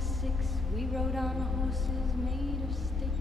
six, we rode on horses made of sticks.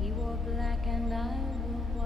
He wore black and I wore white.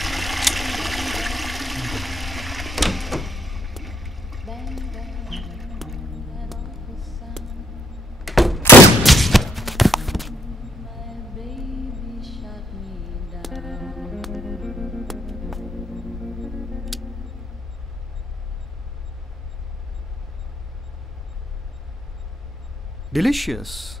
Delicious.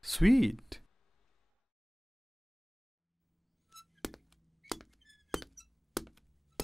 Sweet.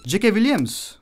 J.K. Williams.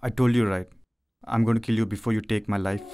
I told you right. I'm going to kill you before you take my life.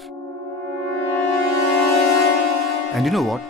And you know what?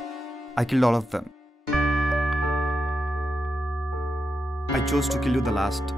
I killed all of them. I chose to kill you the last.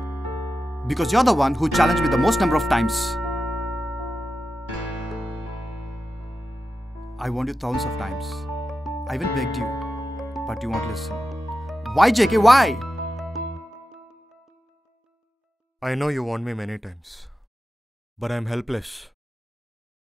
Because you're the one who challenged me the most number of times. I warned you thousands of times. I even begged you, but you won't listen. Why, JK? Why? I know you warned me many times, but I'm helpless.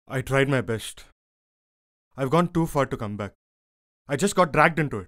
I tried my best. I've gone too far to come back. I just got dragged into it.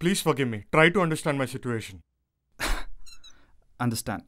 Please forgive me. Try to understand my situation. Understand.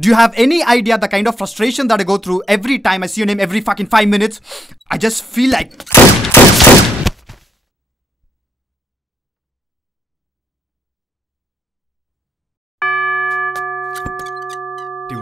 Do you have any idea the kind of frustration that I go through every time I see your name every fucking five minutes? I just feel like.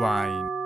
Divine.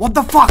What the fuck?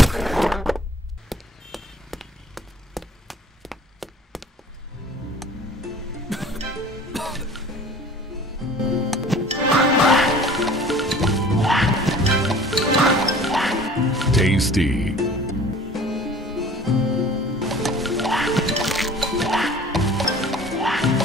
Tasty.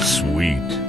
Sweet.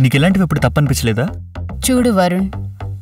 నీకు ఇలాంటివి ఎప్పుడు తప్పనిపించలేదా? చూడు వరుణ్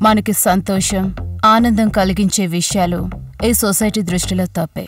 మనకి సంతోషం ఆనందం కలిగించే విషయాలు ఈ సొసైటీ దృష్టిలో తప్పే.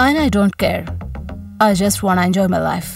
And I don't care I just want enjoy my life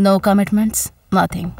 no commitments nothing